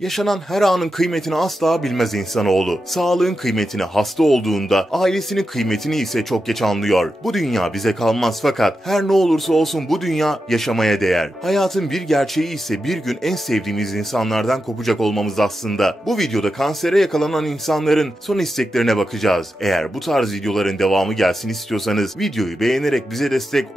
Yaşanan her anın kıymetini asla bilmez insanoğlu. Sağlığın kıymetini hasta olduğunda, ailesinin kıymetini ise çok geç anlıyor. Bu dünya bize kalmaz fakat her ne olursa olsun bu dünya yaşamaya değer. Hayatın bir gerçeği ise bir gün en sevdiğimiz insanlardan kopacak olmamız aslında. Bu videoda kansere yakalanan insanların son isteklerine bakacağız. Eğer bu tarz videoların devamı gelsin istiyorsanız videoyu beğenerek bize destek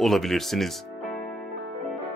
olabilirsiniz.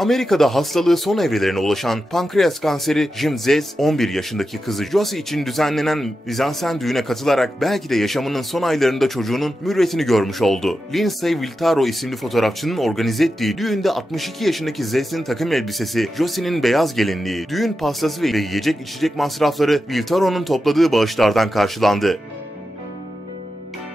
Amerika'da hastalığı son evrelerine ulaşan pankreas kanseri Jim Zez, 11 yaşındaki kızı Josie için düzenlenen mizansen düğüne katılarak belki de yaşamının son aylarında çocuğunun mürvetini görmüş oldu. Lindsay Viltaro isimli fotoğrafçının organize ettiği düğünde 62 yaşındaki Zez'in takım elbisesi, Josie'nin beyaz gelinliği, düğün pastası ve yiyecek içecek masrafları Viltaro'nun topladığı bağışlardan karşılandı.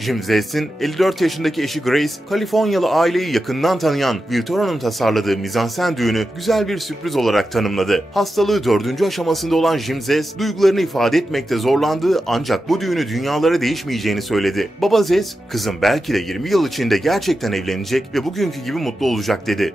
Jim Zest'in 54 yaşındaki eşi Grace, Kaliforniyalı aileyi yakından tanıyan Viltoro'nun tasarladığı mizansen düğünü güzel bir sürpriz olarak tanımladı. Hastalığı dördüncü aşamasında olan Jim Zest, duygularını ifade etmekte zorlandığı ancak bu düğünü dünyalara değişmeyeceğini söyledi. Baba Zest, kızım belki de 20 yıl içinde gerçekten evlenecek ve bugünkü gibi mutlu olacak dedi.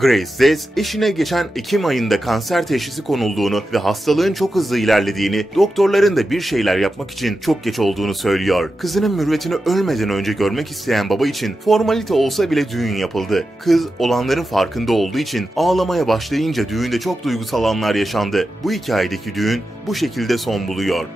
Grace Zez, eşine geçen Ekim ayında kanser teşhisi konulduğunu ve hastalığın çok hızlı ilerlediğini, doktorların da bir şeyler yapmak için çok geç olduğunu söylüyor. Kızının mürvetini ölmeden önce görmek isteyen baba için formalite olsa bile düğün yapıldı. Kız olanların farkında olduğu için ağlamaya başlayınca düğünde çok duygusal anlar yaşandı. Bu hikayedeki düğün bu şekilde son buluyor.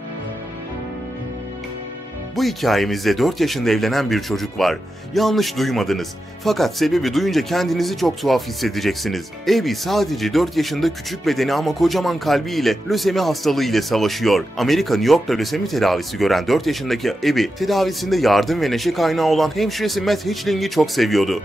Bu hikayemizde 4 yaşında evlenen bir çocuk var. Yanlış duymadınız. Fakat sebebi duyunca kendinizi çok tuhaf hissedeceksiniz. Abby sadece 4 yaşında küçük bedeni ama kocaman kalbiyle lösemi hastalığı ile savaşıyor. Amerika New York'ta lösemi tedavisi gören 4 yaşındaki Abby, tedavisinde yardım ve neşe kaynağı olan hemşiresi Matt Hitchling'i çok seviyordu.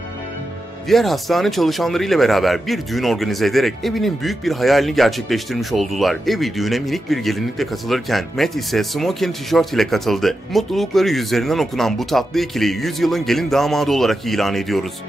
Diğer hastane çalışanlarıyla beraber bir düğün organize ederek Abby'nin büyük bir hayalini gerçekleştirmiş oldular. Abby düğüne minik bir gelinlikle katılırken Matt ise smoking tişört ile katıldı. Mutlulukları yüzlerinden okunan bu tatlı ikiliyi 100 yılın gelin damadı olarak ilan ediyoruz.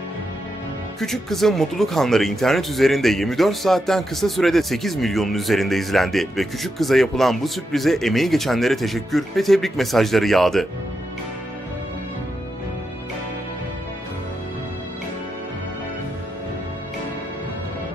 Küçük kızın mutluluk anları internet üzerinde 24 saatten kısa sürede 8 milyonun üzerinde izlendi ve küçük kıza yapılan bu sürprize emeği geçenlere teşekkür ve tebrik mesajları yağdı.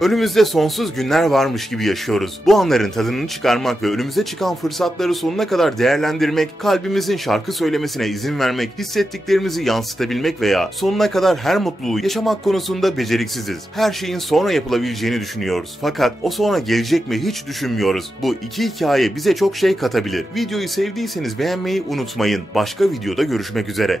Önümüzde sonsuz günler varmış gibi yaşıyoruz. Bu anların tadını çıkarmak ve önümüze çıkan fırsatları sonuna kadar değerlendirmek, kalbimizin şarkı söylemesine izin vermek, hissettiklerimizi yansıtabilmek veya sonuna kadar her mutluluğu yaşamak konusunda beceriksiziz. Her şeyin sonra yapılabileceğini düşünüyoruz. Fakat o sonra gelecek mi hiç düşünmüyoruz. Bu iki hikaye bize çok şey katabilir. Videoyu sevdiyseniz beğenmeyi unutmayın. Başka videoda görüşmek üzere.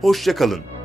Hoşçakalın.